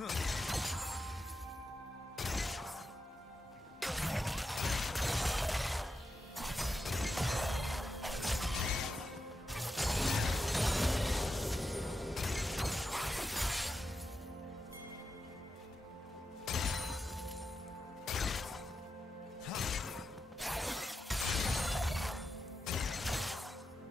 흥.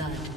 Blood.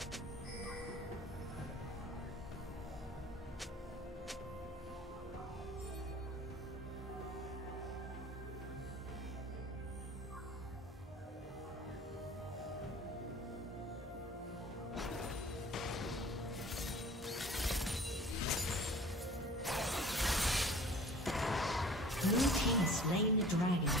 Slain the dragon.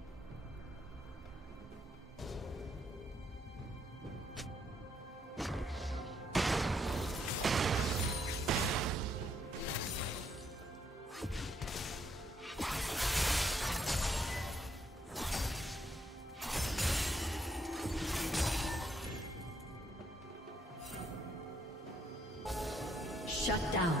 Down.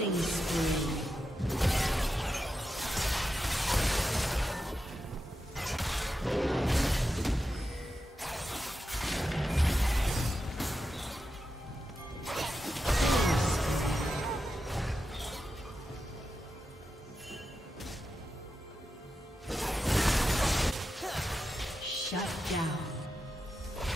killing spree.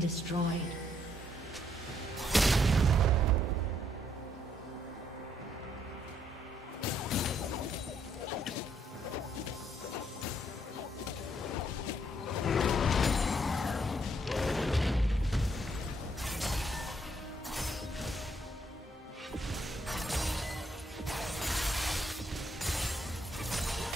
Destroyed.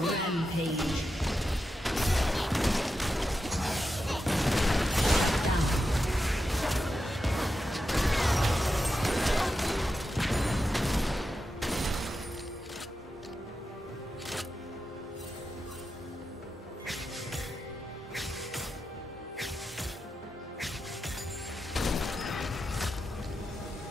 Rampage.